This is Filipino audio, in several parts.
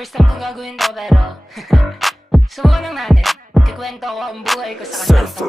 First time kong gagawin to pero Subukan lang natin. Kikwento ko ang buhay ko sa kantang to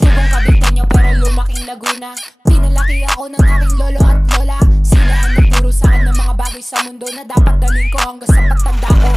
Subong kabitan niyo pero lumaking Laguna. Pinalaki ako ng aking lolo at lola. Sila ang nagturo sa akin ng mga bagay sa mundo Na dapat dalhin ko hanggang sa pagtanda ko.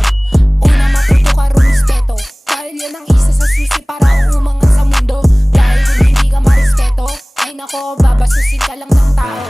Una matuto ka rumispeto Dahil yan ang isa sa susi para umangat sa mundo. Dahil kung hindi ka marespeto Ay nako, babasusin ka lang ng tao.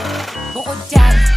Bukod dyan,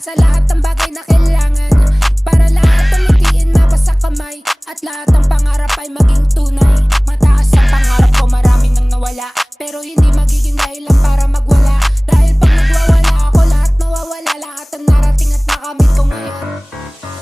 sa lahat ng bagay na kailangan. Para lahat tumitiin na sa kamay. At lahat ng pangarap ay maging tunay. Mataas ang pangarap ko, marami nang nawala. Pero hindi magiging dahilan para magwala. Dahil pag nagwawala ako, lahat mawawala. Lahat ang narating at nakamit ko ngayon.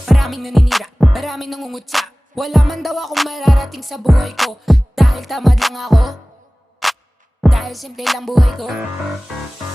Maraming naninira, maraming nangungutya Wala man daw akong mararating sa buhay ko. Dahil tamad lang ako. Dahil simple lang buhay ko.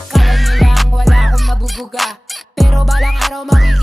Kala nyo lang wala akong mabubuga on my weekend.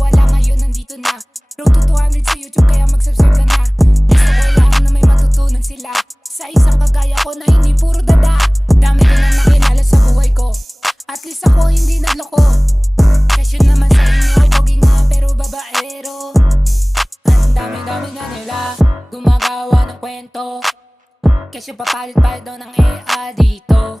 Kasi papalit-palit daw ng EA dito.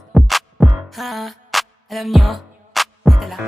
Ha? Alam nyo? Ito lang.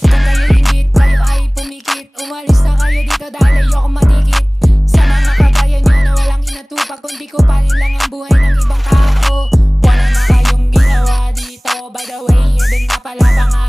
Kung kayo ingit, kayo ay pumikit. Umalis na kayo dito dahil ayoko matikit. Sa mga kagaya nyo na walang inatupag Kundi ko pa rin lang ang buhay ng ibang tao. Wala na kayong ginawa dito. By the way, even nga pala pangalan